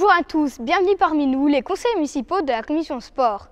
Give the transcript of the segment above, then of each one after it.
Bonjour à tous, bienvenue parmi nous, les conseils municipaux de la commission sport.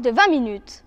De 20 minutes.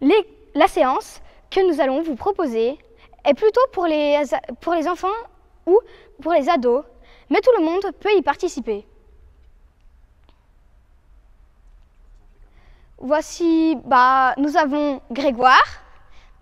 la séance que nous allons vous proposer est plutôt pour les, pour les enfants ou pour les ados, mais tout le monde peut y participer. Voici, bah, nous avons Grégoire,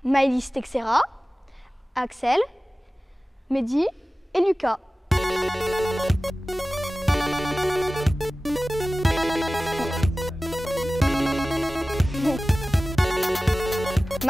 Maëlys Texera, Axel, Mehdi et Lucas.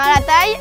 À la taille.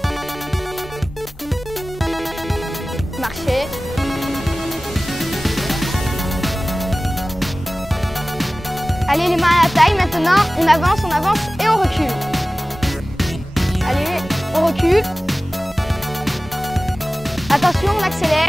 Marcher. Allez, les mains à la taille. Maintenant, on avance, on avance et on recule. Allez, on recule. Attention, on accélère.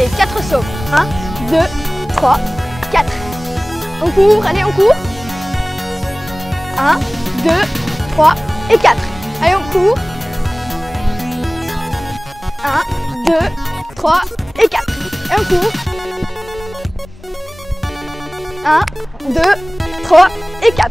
Allez, 4 sauts. 1, 2, 3, 4. On court, allez, on court. 1, 2, 3 et 4. Allez, on court. 1, 2, 3 et 4. Et on court. 1, 2, 3 et 4.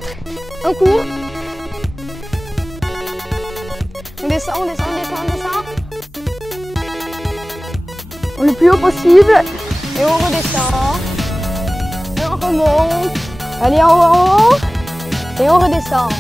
On court. On descend, on descend, on descend, on descend le plus haut possible. Et on redescend. Et on remonte. Allez en haut, en haut. Et on redescend.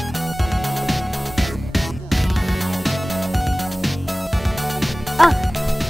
Un,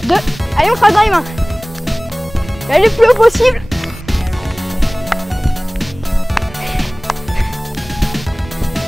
deux. Allez, on croise dans les mains. Allez le plus haut possible.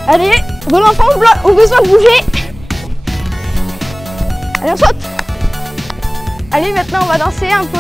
Allez, vos enfants ont besoin de bouger. Allez, on saute. Allez, maintenant on va danser un peu.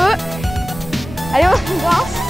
Allez, on danse.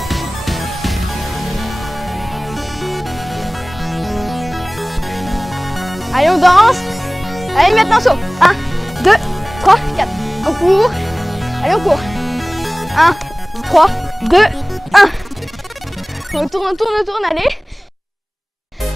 Allez, on danse. Allez, maintenant saut. 1, 2, 3, 4. On court. Allez, on court. 1, 3, 2, 1. On tourne, on tourne, on tourne, allez.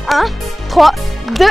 1, 3, 2, 1.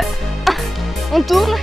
On tourne.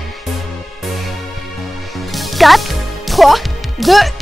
4, 3, 2, 1.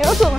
Et on tourne.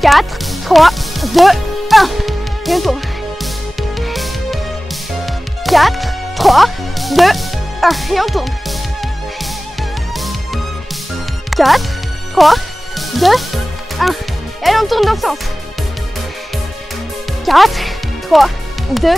4, 3, 2, 1. Et on tourne. 4, 3, 2, 1. Et on tourne. 4, 3, 2, 1. Et on tourne dans le sens. 4, 3, 2, 1.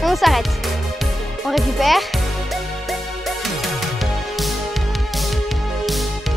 Et on s'arrête. On récupère.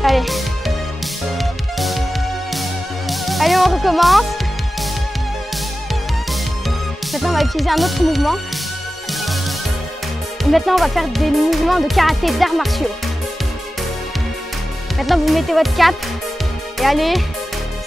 Allez. Allez, on recommence. Maintenant, on va utiliser un autre mouvement. maintenant, on va faire des mouvements de karaté d'arts martiaux. Maintenant, vous mettez votre cap et allez,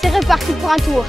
c'est reparti pour un tour.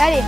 Allez.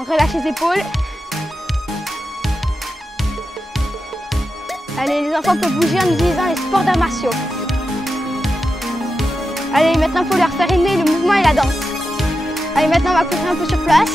On relâche les épaules. Allez, les enfants peuvent bouger en utilisant les sports d'arts martiaux. Allez, maintenant, il faut leur faire aimer le mouvement et la danse. Allez, maintenant, on va courir un peu sur place.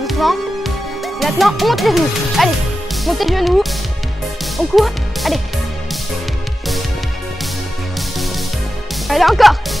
Doucement. Maintenant, on monte les genoux. Allez, montez les genoux. On court. Allez. Allez, encore.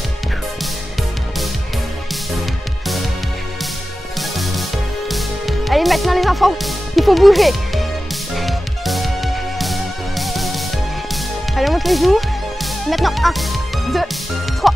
Maintenant, les enfants, il faut bouger. Allez, on monte. Maintenant, 1, 2, 3.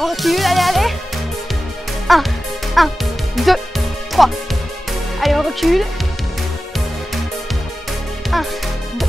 On recule, allez, allez. 1, 1, 2, 3. Allez, on recule. 1, 2,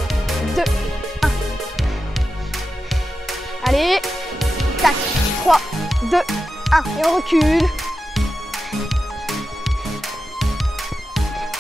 2, 1. Allez. 4, 3, 2, 1. Et on recule.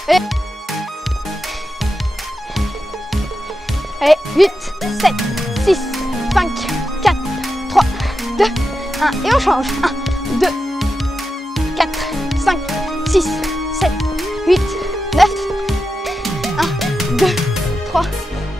Et... Allez, 8, 7, 6, 5, 4, 3, 2, 1. Et on change. 1, 2, 4, 5, 6, 7, 8, 9, 1, 2, 3,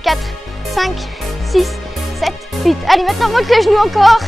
4, 5, 6, 7, 8. Allez, maintenant monte les genoux encore.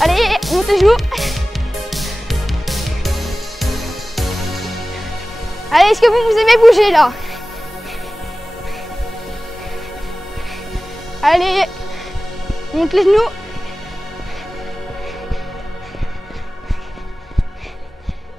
Allez, monte les genoux. Allez, est-ce que vous, vous aimez bouger là Allez, monte les genoux.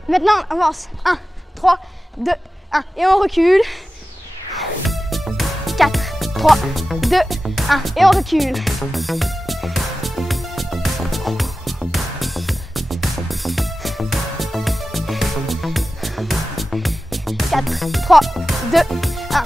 Maintenant, on avance. 1, 3, 2, 1. Et on recule. 4, 3, 2, 1. Et on recule. 3, 2, 1.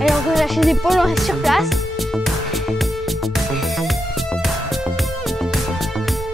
Allez, on relâche les épaules, on reste sur place.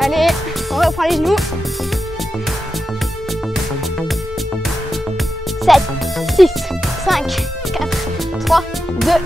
Allez, on reprend les genoux. 7, 6, 5, 4, 3, 2, 1.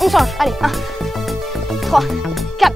On change. Allez, 1, 3, 4,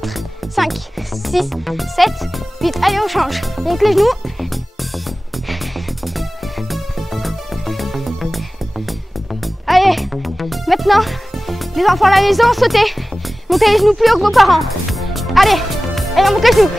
5, 6, 7, 8. Allez, on change. Monte les genoux. Maintenant, les enfants à la maison, sautez. Montez les genoux plus haut que vos parents. Allez, allez, on monte les genoux.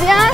Bien.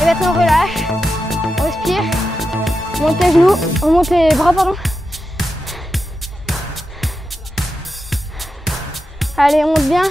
Et maintenant, on relâche. On respire. On monte les genoux. On monte les bras, pardon. Allez, on monte bien.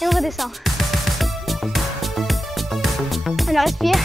Et on redescend. On respire.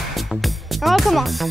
On recommence.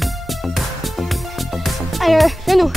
Allez, genoux.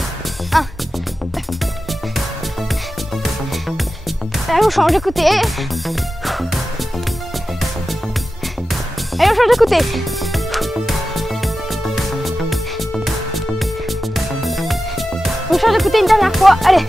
Un. Allez, on change de côté. Allez, on change de côté. On change de côté une dernière fois. Allez.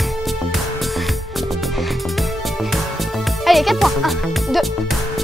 Allez, 4 points. 1, 2,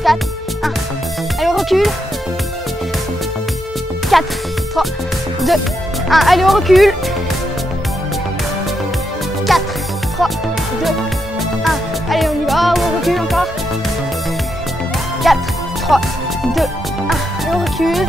4, 1. Allez, on recule. 4, 3, 2, 1. Allez, on recule. 4, 3, 2, 1. Allez, on y va. On recule encore. 4, 3, 2, 1. Allez, on recule.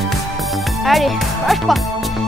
Allez, lâche pas.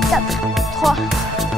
4, 3,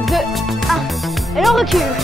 2, 1. Allez, on recule.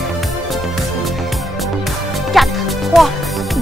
4, 3,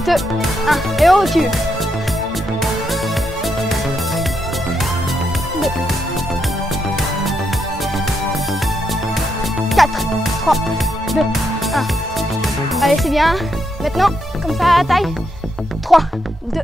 2, 1. Et on recule. 3, 2, 1. Allez, c'est bien. Maintenant, comme ça, à la taille. 3, 2, 1.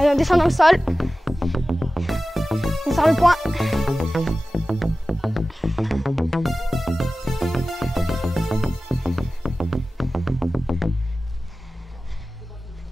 Allez, on descend dans le sol. On sort le poing.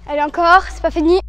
Allez, encore, c'est pas fini.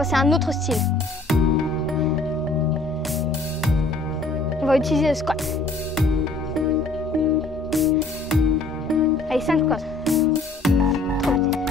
Passer à un autre style. On va utiliser le squat. Allez, 5 squats.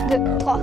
2, 3.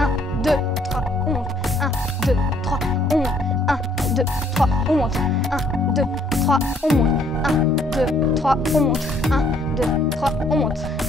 1, 2, 3. On monte. 1, 2, 3. On monte. 1, 2, 3. On monte. 1, 2, 3. On monte. 1, 2, 3. On monte. 1, 2, 3. On monte.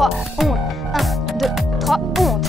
3. On monte. 1, 2, 3. On monte.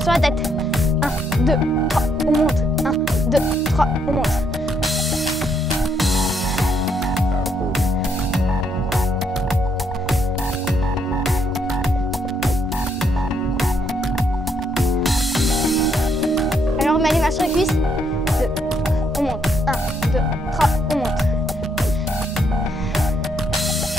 Sur la tête. 1, 2, 3. On monte. 1, 2, 3. On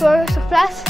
sur place.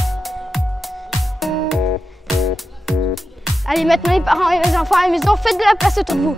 Allez, maintenant les parents et les enfants à la maison, faites de la place autour de vous.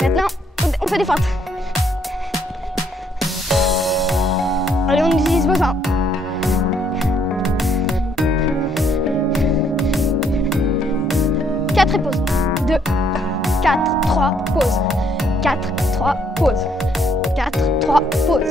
Maintenant, on fait des feintes. fin. Quatre et pause. Deux, quatre, trois, pause. Quatre, trois, pause. Quatre, trois, pause.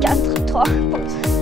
Quatre, trois, pause.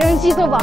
Allez, on utilise nos bras.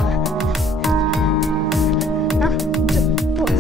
Un, deux, pause.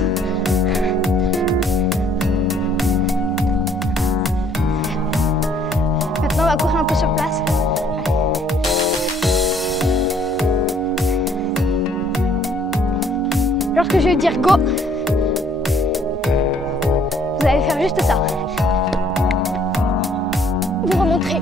Maintenant, on va courir un peu sur place. Lorsque je vais dire go, vous allez faire juste ça. Vous remonterez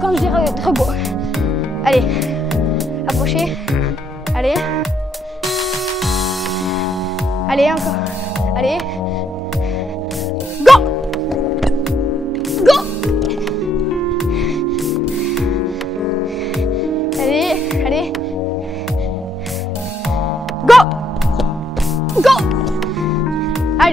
quand je dirai go. Allez, approchez. Allez, encore. Allez.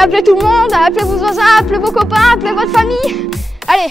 Appelez tout le monde, appelez vos voisins, appelez vos copains, appelez votre famille. Allez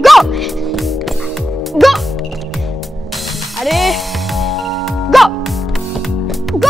Go! Go! Allez Go! Go!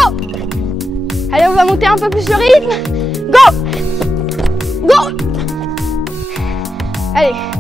Allez, on va monter un peu plus le rythme. Go! Go! Allez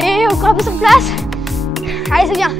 Allez, on court un peu sur place. Allez, c'est bien.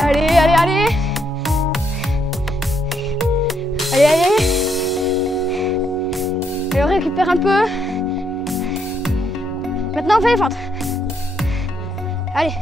Allez, allez, allez. Allez, allez. Allez, on récupère un peu. Maintenant, on fait les fentes. Allez.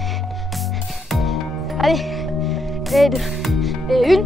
Allez. Et deux. Et une.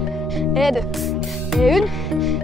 Et deux. Et une.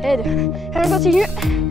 Et deux. Allez, on continue.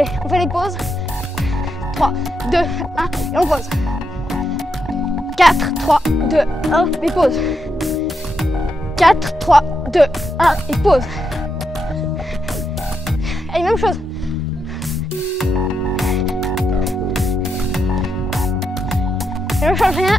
Allez, on fait les pauses. 3, 2, 1, et on pose. 4, 3, 2, 1, et pause. 4, 3, 2, 1, et pause. Allez, même chose. Et on change rien.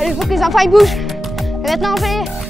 Allez, il faut que les enfants ils bougent. Et maintenant on fait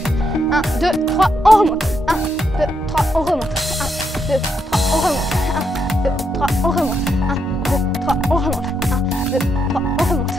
1, 2, 3, on remonte. 1, 2, 3, on remonte. 1, 2, 3, on remonte. 1, 2, 3, on remonte. 1, 2, 3, on remonte. 1, 2, 3, on remonte.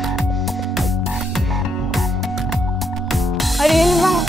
Allez, les mains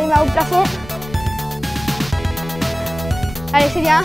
les mains au plafond. Allez, c'est bien.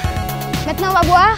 Maintenant, on va boire.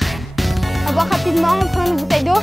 On va boire rapidement. On prend une bouteille d'eau.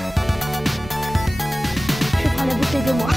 Je vais prendre la bouteille de moi.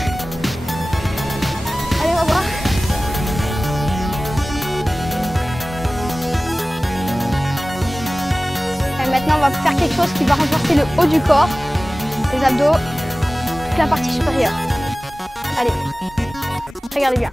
Allez, on va boire. Maintenant, on va faire quelque chose qui va renforcer le haut du corps, les abdos, toute la partie supérieure. Allez, regardez bien.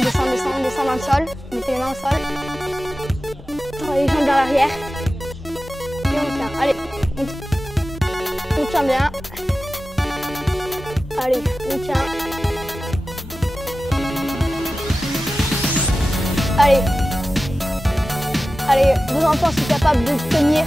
On descend, on descend, on descend dans le sol. Mettez les mains au sol. Les jambes vers l'arrière. Et on tient. Allez, on tient. On tient bien. Allez, on tient. Allez. Allez, vos enfants sont capables de tenir.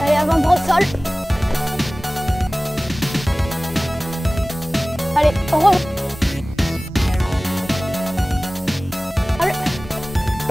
Allez, avant-bras au sol. Allez. Allez.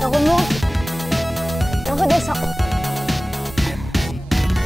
On remonte. On redescend.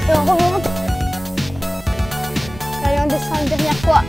On remonte. Allez, on descend une dernière fois.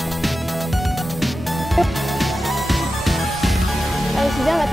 Allez, c'est bien, la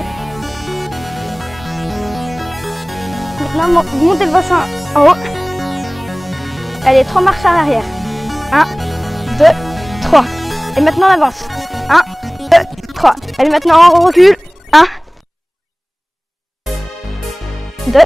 Maintenant, montez le bassin en haut. Allez, trois marches à l'arrière. 1, 2, 3. Et maintenant on avance. 1, 2, 3. Allez, maintenant on recule. 1, 2,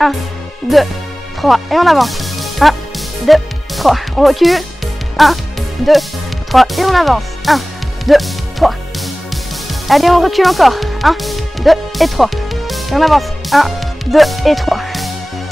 1, 2, 3. Et on avance. 1, 2, 3. On recule. 1, 2, 3. Et on avance. 1, 2, 3. Allez, on recule encore. 1, 2 et 3. Et on avance. 1, 2 et 3.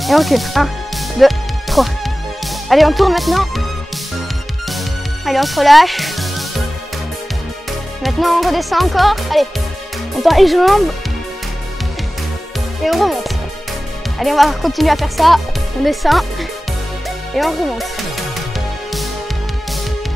Et on recule. 1, 2, 3. Allez, on tourne maintenant. Allez, on se relâche. Maintenant, on redescend encore. Allez, on tend les jambes. Et on remonte. Allez, on va continuer à faire ça. On descend. Et on remonte.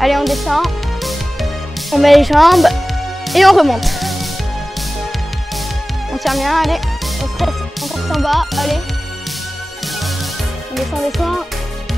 Allez, on descend. On met les jambes. Et on remonte. On tient bien, allez. On on reste en bas, allez. On descend, on descend.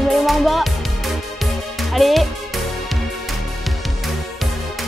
On met les mains en bas. Allez.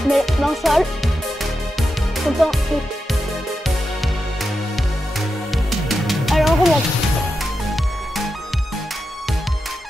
Les mains au sol. On tend. Allez, on remonte.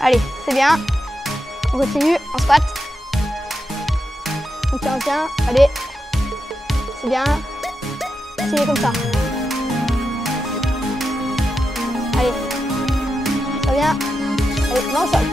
Allez, c'est bien. On continue, on squat. On tient, on tient. Allez. C'est bien. Continuez comme ça. Allez. Ça vient. Allez, main au sol.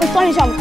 On tend les jambes.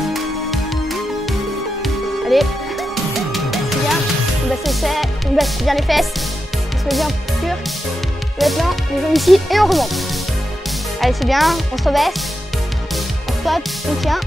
Allez. C'est. On baisse les fesses. On baisse bien les fesses. On se met bien pur. Maintenant, les jambes ici et on remonte. Allez, c'est bien. On se rebaisse. On squat. On tient.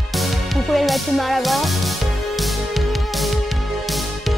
Vous pouvez le mettre une main à l'avant.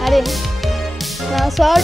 Allez. Main au sol.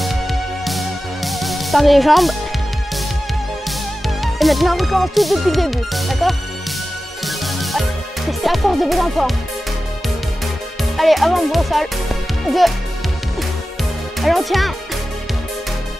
Tendez les jambes. Et maintenant, on recommence tout depuis le début. D'accord? Restez à force de vos enfants. Allez, avant vous au sol. Deux. Allez, on tient.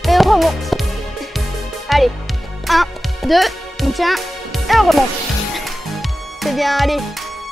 Et on remonte. Allez. Un, deux, on tient. Et on remonte. C'est bien, allez.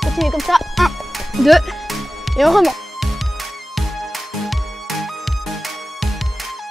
Continuez comme ça. Un, deux. Et on remonte.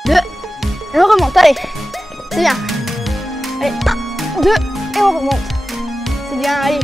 Deux. Et on remonte. Allez. C'est bien. Allez. Un, deux. Et on remonte. C'est bien, allez.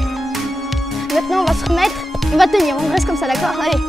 Maintenant, on va se remettre. On va tenir. On reste comme ça, d'accord? Allez.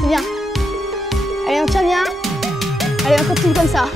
C'est bien. Allez, on tient bien. Allez, on continue comme ça.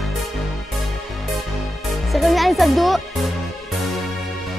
Serrez bien les abdos.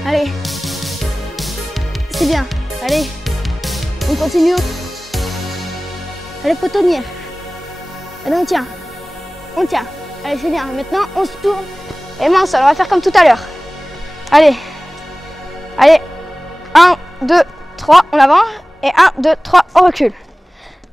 Allez. C'est bien. Allez. On continue. Allez, faut tenir. Allez, on tient. On tient. Allez, c'est bien. Maintenant, on se tourne. Et main sol. On va faire comme tout à l'heure. Allez. Allez. 1, 2, 3. On avance. Et 1, 2, 3. On recule.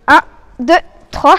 1, 2, 3.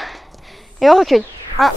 Et on recule. 1,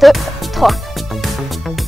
2, 3.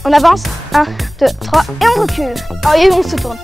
On avance. 1, 2, 3. Et on recule. Et on se tourne.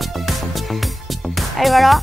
Allez, voilà.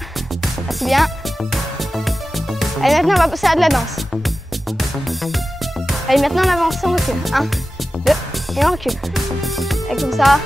C'est bien. Allez, maintenant, on va passer à de la danse. Allez, maintenant, on avance, on recule. 1, 2, et on recule. Allez, comme ça.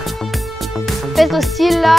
Faites au style, là.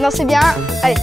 Non, bien. Allez.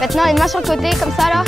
Maintenant, les mains sur le côté, comme ça, là.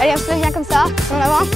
Allez, on se lève bien comme ça. On avance.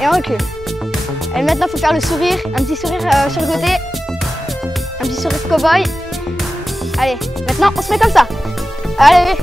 Et on recule. Allez, maintenant, il faut faire le sourire. Un petit sourire euh, sur le côté. Un petit sourire cow-boy. Allez, maintenant, on se met comme ça. Allez.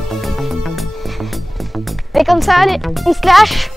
Et comme ça, allez, on se lâche.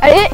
Allez.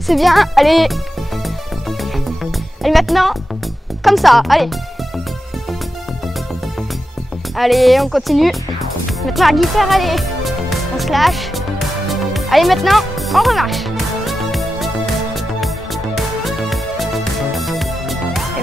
C'est bien, allez. Allez, maintenant, comme ça, allez. Allez, on continue. Maintenant, la guitare, allez. On se lâche. Allez, maintenant, on remarche.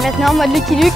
Maintenant, mode Lucky Luke.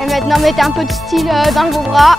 Et maintenant, mettez un peu de style euh, dans vos bras.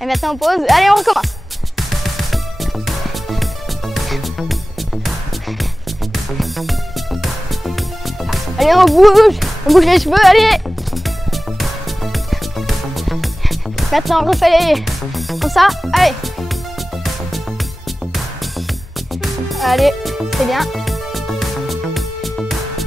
Et maintenant, on pose. Allez, on recommence. Allez, on bouge. On bouge les cheveux, allez. Maintenant, on refait les... Comme ça, allez. Allez, c'est bien.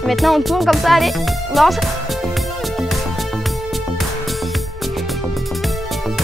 Maintenant, on tourne comme ça, allez. On danse.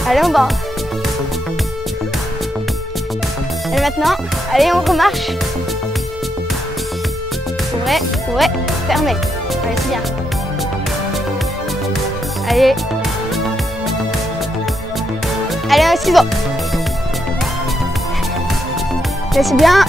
Allez, on va. Et maintenant, allez, on remarche. Ouvrez, ouvrez, fermez. Allez, c'est bien. Allez. Allez. Allez, c'est bien.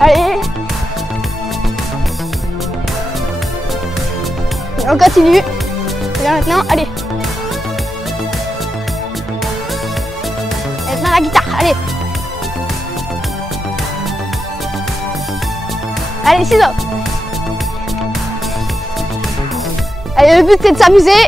Allez. on continue. Là maintenant, allez. Maintenant la guitare, allez. Allez, ciseaux. Allez, le but c'est de s'amuser.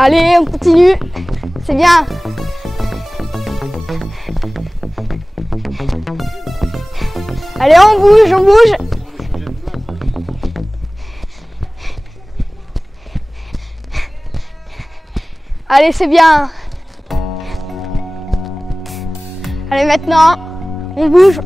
Allez, on continue. C'est bien. Allez, on bouge, on bouge. Allez, c'est bien. Allez, maintenant, on bouge.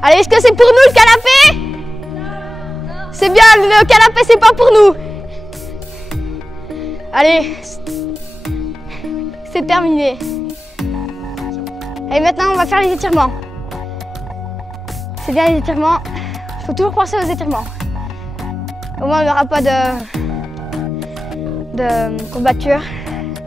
Allez, est-ce que c'est pour nous le canapé? C'est bien, le canapé, c'est pas pour nous. Allez, c'est terminé. Et maintenant, on va faire les étirements. C'est bien les étirements. Il faut toujours penser aux étirements. Au moins, il n'y aura pas de, de courbature.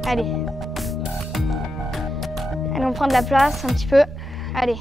Allez. Allez, on prend de la place un petit peu. Allez.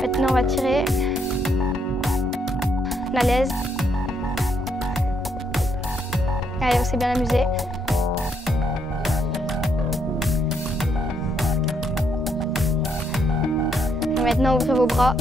Maintenant, on va tirer la laise. Allez, on s'est bien amusé. maintenant, ouvrez vos bras.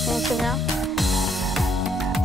c'est bien.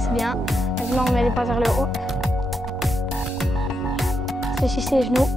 C'est bien. Maintenant, on met les pas vers le haut. Fléchissez les genoux.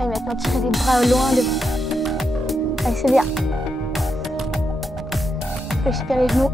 Et maintenant, tirez les bras loin de Allez, c'est bien. Bien les genoux.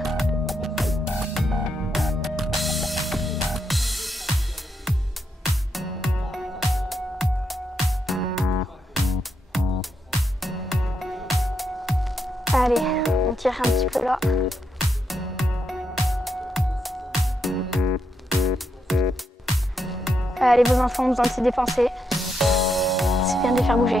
Allez, vos enfants ont besoin de se dépenser. C'est bien de les faire bouger.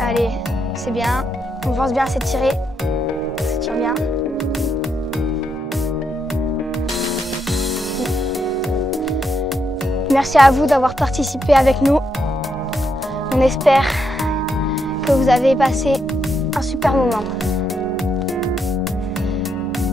Allez, c'est bien. On pense bien à s'étirer. Merci à vous d'avoir participé avec nous. On espère que vous avez passé un super moment.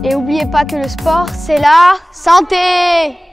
Et n'oubliez pas que le sport, c'est la santé